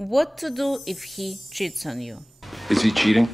What to do if he cheats on you? Is he cheating?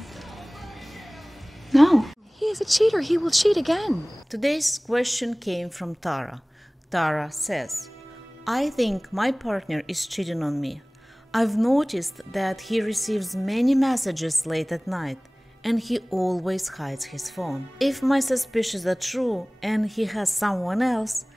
No. He is a cheater. He will cheat again. Today's question came from Tara. Tara says, I think my partner is cheating on me. I've noticed that he receives many messages late at night and he always hides his phone. If my suspicions are true and he has someone else,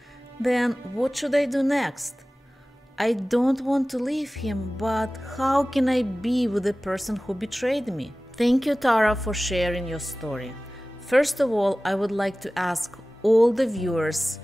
then what should I do next? I don't want to leave him, but how can I be with the person who betrayed me? Thank you, Tara, for sharing your story. First of all, I would like to ask all the viewers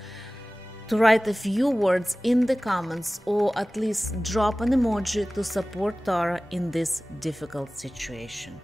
to write a few words in the comments or at least drop an emoji to support Tara in this difficult situation.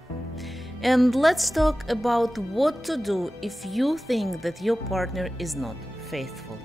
And let's talk about what to do if you think that your partner is not faithful.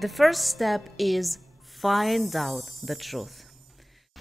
The first step is find out the truth.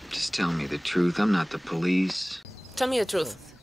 Just tell me the truth. I'm not the police. Tell me the truth.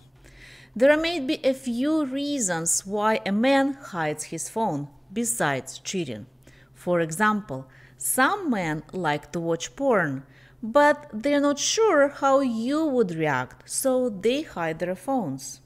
There may be a few reasons why a man hides his phone besides cheating. For example, some men like to watch porn, but they're not sure how you would react, so they hide their phones.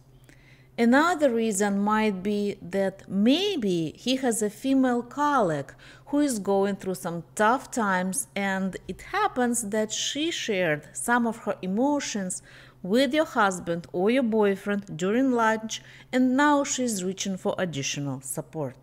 Another reason might be that maybe he has a female colleague who is going through some tough times, and it happens that she shared some of her emotions with your husband or your boyfriend during lunch, and now she's reaching for additional support.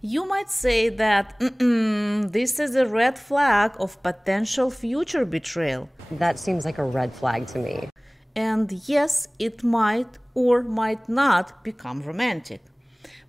You might say that this is a red flag of potential future betrayal. That seems like a red flag to me. And yes, it might or might not become romantic.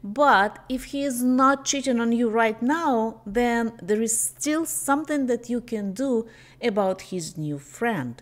But if he is not cheating on you right now, then there is still something that you can do about his new friend.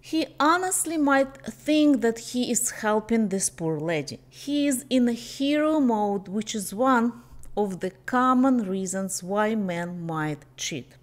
He honestly might think that he is helping this poor lady. He is in a hero mode, which is one of the common reasons why men might cheat.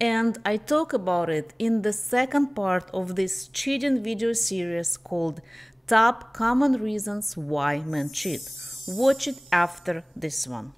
And I talk about it in the second part of this cheating video series called Top Common Reasons Why Men Cheat. Watch it after this one.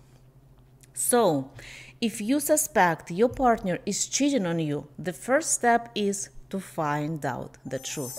So, if you suspect your partner is cheating on you, the first step is to find out the truth.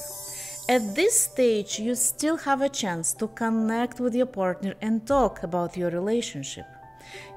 At this stage, you still have a chance to connect with your partner and talk about your relationship.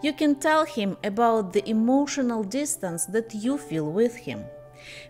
You can tell him about the emotional distance that you feel with him.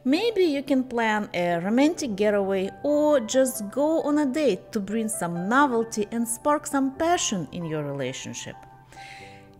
Maybe you can plan a romantic getaway or just go on a date to bring some novelty and spark some passion in your relationship.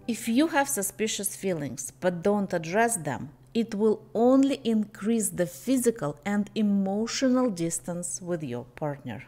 If you have suspicious feelings but don't address them, it will only increase the physical and emotional distance with your partner.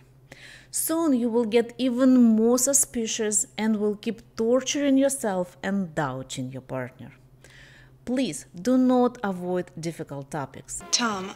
Soon you will get even more suspicious and will keep torturing yourself and doubting your partner. Please do not avoid difficult topics. Tom,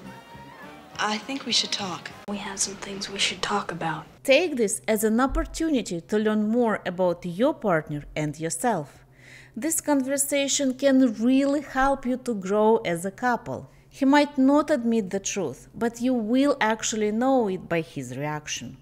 I think we should talk. We have some things we should talk about. Take this as an opportunity to learn more about your partner and yourself. This conversation can really help you to grow as a couple. He might not admit the truth, but you will actually know it by his reaction.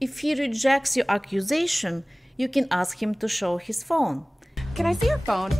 If he rejects your accusation, you can ask him to show his phone. Can I see your phone?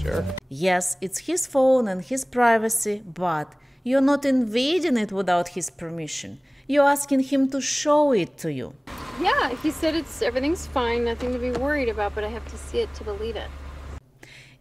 Sure. Yes, it's his phone and his privacy, but you're not invading it without his permission. You're asking him to show it to you. Yeah, he said it's everything's fine, nothing to be worried about, but I have to see it to believe it.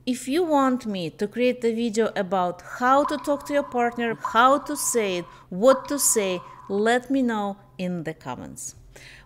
If you want me to create a video about how to talk to your partner, how to say it, what to say, let me know in the comments.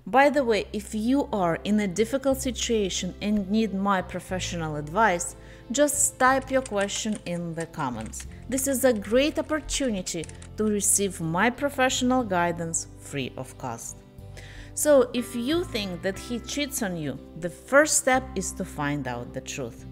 By the way, if you are in a difficult situation and need my professional advice, just type your question in the comments. This is a great opportunity to receive my professional guidance free of cost. So, if you think that he cheats on you, the first step is to find out the truth.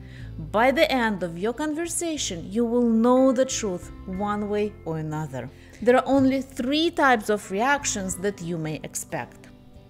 By the end of your conversation, you will know the truth one way or another. There are only three types of reactions that you may expect.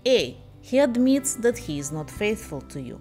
A. He admits that he is not faithful to you.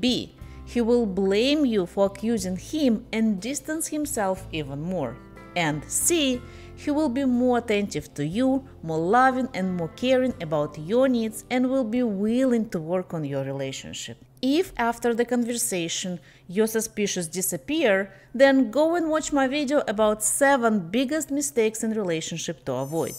B. He will blame you for accusing him and distance himself even more. And C. He will be more attentive to you, more loving and more caring about your needs, and will be willing to work on your relationship. If after the conversation your suspicions disappear, then go and watch my video about 7 biggest mistakes in relationship to avoid.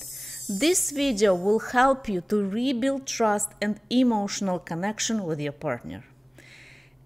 This video will help you to rebuild trust and emotional connection with your partner.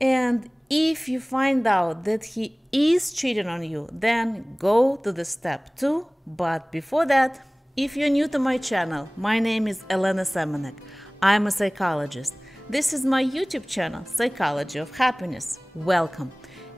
And if you find out that he is cheating on you, then go to the step 2. But before that, if you're new to my channel, my name is Elena Semenek. I'm a psychologist. This is my YouTube channel, Psychology of Happiness. Welcome.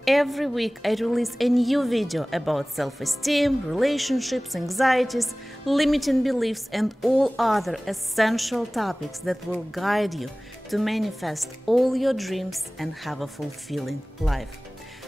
Every week I release a new video about self-esteem, relationships, anxieties, limiting beliefs and all other essential topics that will guide you to manifest all your dreams and have a fulfilling life.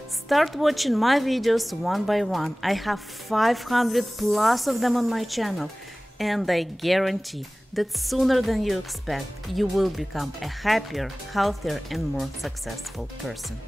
Start watching my videos one by one. I have 500 plus of them on my channel and I guarantee that sooner than you expect, you will become a happier, healthier, and more successful person.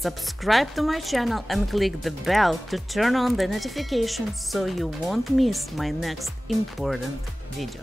Subscribe to my channel and click the bell to turn on the notifications so you won't miss my next important video.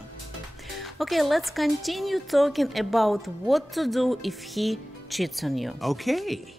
Okay, let's continue talking about what to do if he cheats on you. Okay.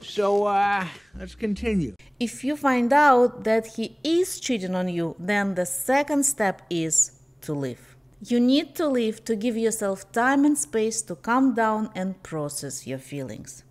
So, uh, let's continue. If you find out that he is cheating on you, then the second step is to leave. You need to leave to give yourself time and space to calm down and process your feelings.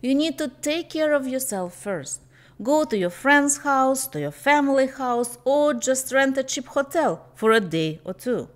You need to take care of yourself first. Go to your friend's house, to your family house, or just rent a cheap hotel for a day or two.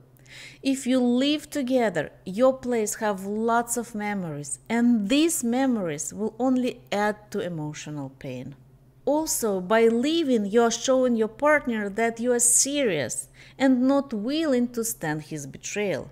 If you live together, your place have lots of memories, and these memories will only add to emotional pain. Also, by leaving, you are showing your partner that you are serious and not willing to stand his betrayal.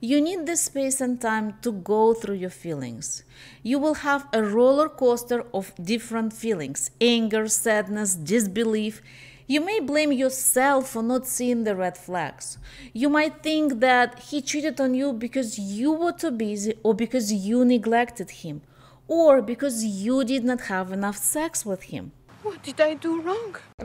You need the space and time to go through your feelings. You will have a roller coaster of different feelings anger, sadness, disbelief. You may blame yourself for not seeing the red flags. You might think that he cheated on you because you were too busy or because you neglected him or because you did not have enough sex with him. What did I do wrong? I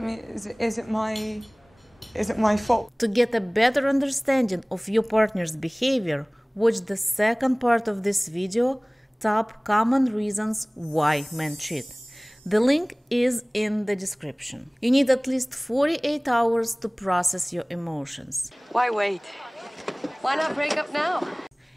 mean, is it, is it my is it my fault? To get a better understanding of your partner's behavior, watch the second part of this video, Top Common Reasons Why Men Cheat. The link is in the description. You need at least 48 hours to process your emotions. Why wait? Why not break up now?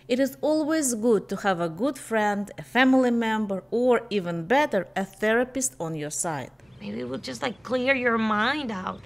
It is always good to have a good friend, a family member, or even better, a therapist on your side. Maybe it will just like clear your mind out.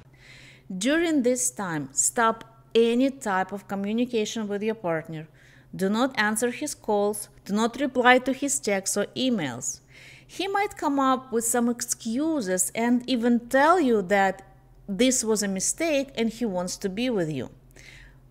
During this time, stop any type of communication with your partner. Do not answer his calls, do not reply to his texts or emails. He might come up with some excuses and even tell you that this was a mistake and he wants to be with you.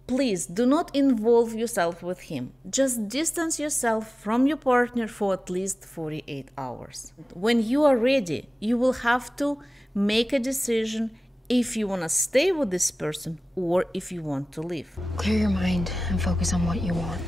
Please do not involve yourself with him. Just distance yourself from your partner for at least 48 hours. When you are ready, you will have to make a decision if you want to stay with this person or if you want to leave. Clear your mind and focus on what you want.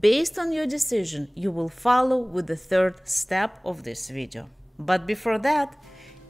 Based on your decision, you will follow with the third step of this video. But before that,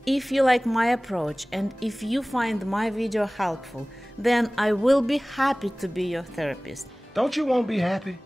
if you like my approach and if you find my video helpful, then I will be happy to be your therapist. Don't you want to be happy?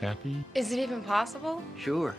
Happy? Is it even possible? Sure.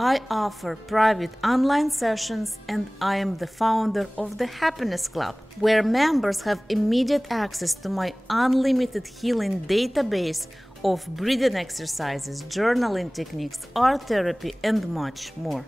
I offer private online sessions and I am the founder of the Happiness Club, where members have immediate access to my unlimited healing database of breathing exercises, journaling techniques, art therapy, and much more.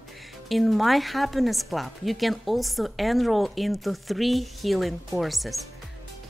In my Happiness Club, you can also enroll into three healing courses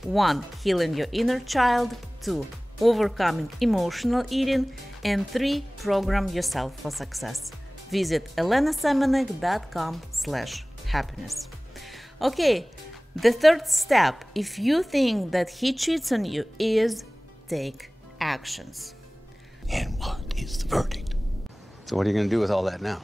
1. Healing your inner child, 2. Overcoming emotional eating, and 3. Program yourself for success visit elenasemenek.com slash happiness. Okay, the third step, if you think that he cheats on you, is take actions. And what is the verdict? So what are you going to do with all that now?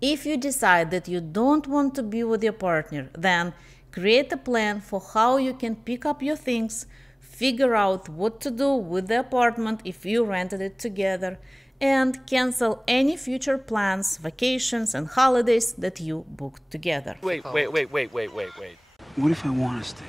If you decide that you don't want to be with your partner, then create a plan for how you can pick up your things, figure out what to do with the apartment if you rented it together, and cancel any future plans, vacations, and holidays that you booked together. Wait, wait, wait, wait, wait, wait, wait. What if I want to stay?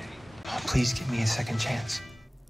Oh, please give me a second chance.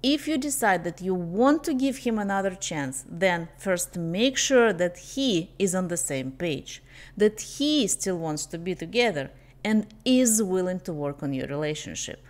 if you decide that you want to give him another chance, then first make sure that he is on the same page, that he still wants to be together and is willing to work on your relationship.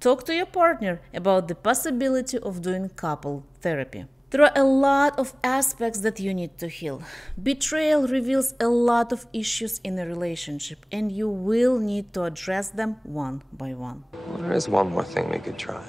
Talk to your partner about the possibility of doing couple therapy. There are a lot of aspects that you need to heal. Betrayal reveals a lot of issues in a relationship, and you will need to address them one by one. Well, there is one more thing we could try.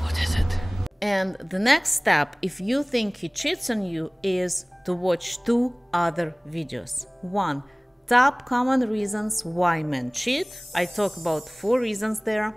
What is it? And the next step, if you think he cheats on you, is to watch two other videos. One, top common reasons why men cheat. I talk about four reasons there.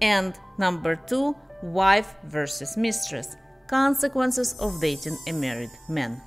And number two, wife versus mistress consequences of dating a married man.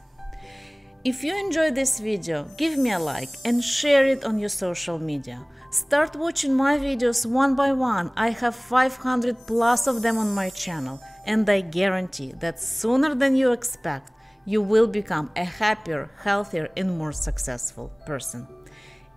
If you enjoyed this video, give me a like and share it on your social media. Start watching my videos one by one. I have 500 plus of them on my channel, and I guarantee that sooner than you expect, you will become a happier, healthier, and more successful person.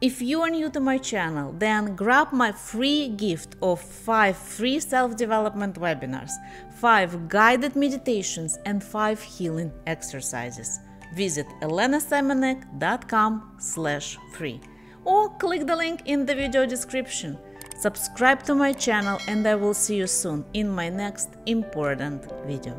If you are new to my channel, then grab my free gift of 5 free self-development webinars, 5 guided meditations and 5 healing exercises. Visit elenasemenek.com slash free or click the link in the video description. Subscribe to my channel and I will see you soon in my next important video.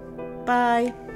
Bye!